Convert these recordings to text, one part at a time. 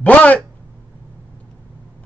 But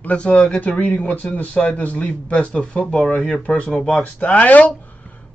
let's uh, get to reading what's inside this Leaf Best of Football right here, personal box style.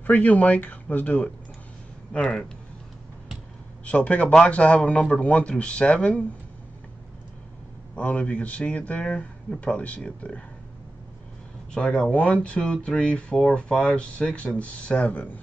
For you, Mike. Let's do it. All right. So pick a box. I have them numbered 1 through 7. I don't know if you can see it there. You'll probably see it there. So I got one, two, three, four, five, six, and 7.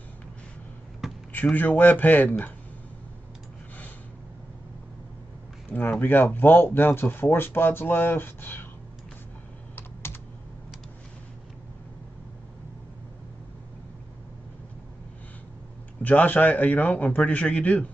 Choose your. All right, we got Vault down to four spots left. Josh, I uh, you know I'm pretty sure you do.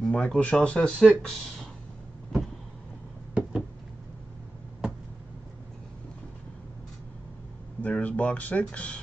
Michael Shaw says six. There's box six.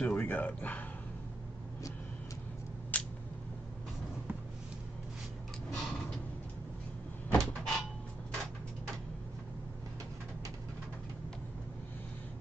See what we got.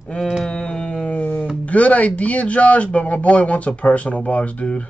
Mm, good idea, Josh, but my boy wants a personal box, dude.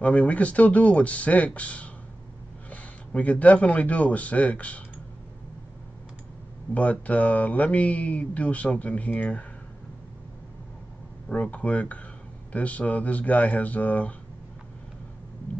I mean, we could still do it with six. We could definitely do it with six. But uh, let me do something here real quick. This uh, this guy has uh,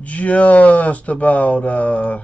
just about uh,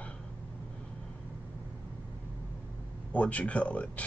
what you call it.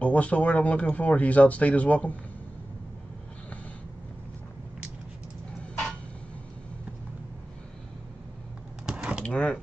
Well, what's the word I'm looking for? He's outstayed his welcome. All right.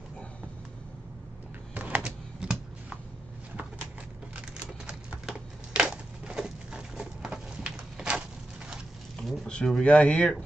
Let's see what we got here.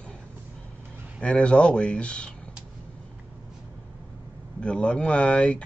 And as always, good luck, Mike.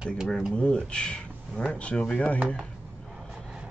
Thank you very much. All right, see what we got here.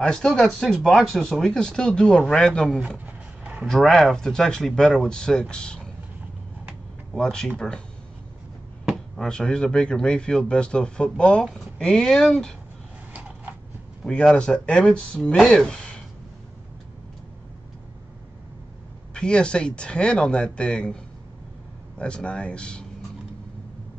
I still got six boxes, so we can still do a random draft. It's actually better with six. A lot cheaper. All right, so here's the Baker Mayfield Best of Football. And we got us a Emmitt Smith. PSA 10 on that thing. That's nice.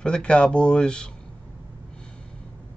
For the Cowboys.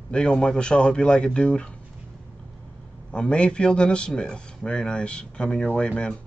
There you go, Michael Shaw. Hope you like it, dude. A Mayfield and a Smith. Very nice. Coming your way, man.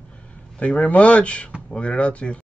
Thank you very much. We'll get it out to you.